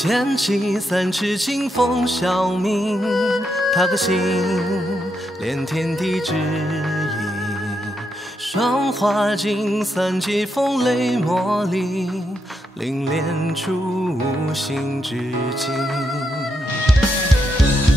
剑起三尺清风笑鸣，他个心连天地之意。霜花尽，三季风雷磨砺，凝练出无心之境。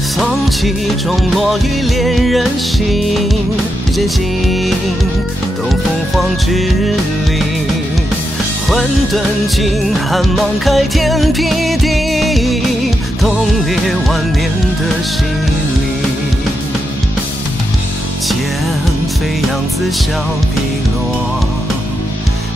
风起中落于恋人心，渐行动凤凰之灵。混沌尽，寒芒开天辟地，冻裂万年的心灵。剑飞扬，自笑碧落，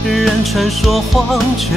任传说黄泉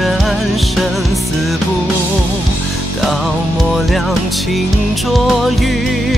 生死簿。到末两清浊云，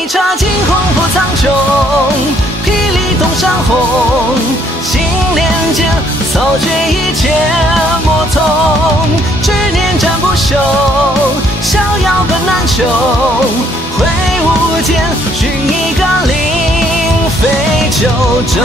一刹惊鸿破苍穹，霹雳动山洪。心念间扫绝一切魔痛，执念斩不休，逍遥本难求。挥舞剑，寻一个灵飞九州。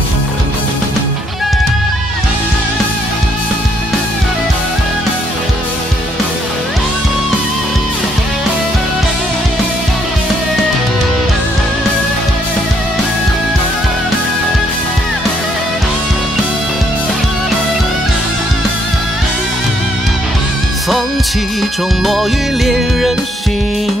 风起中落于恋人心，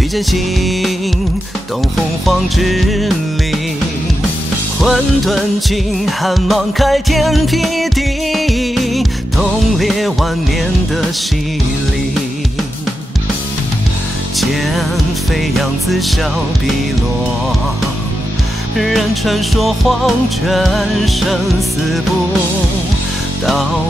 遇见心动洪荒之灵。混沌尽，寒芒开天辟地，冻裂万年的洗礼。剑飞扬，自笑碧落，任传说黄泉生死簿。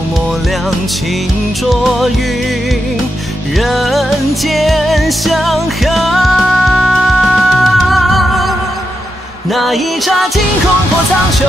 墨两清，浊云人间相恨。那一刹惊空破苍穹，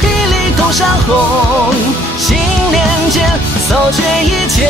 霹雳动山红。心连剑，扫却一切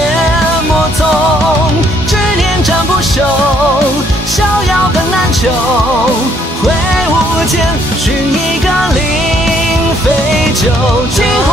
魔宗。执念斩不休，逍遥本难求。挥舞剑，寻一个灵飞九重。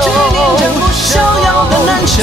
决定战鼓，逍遥的难求。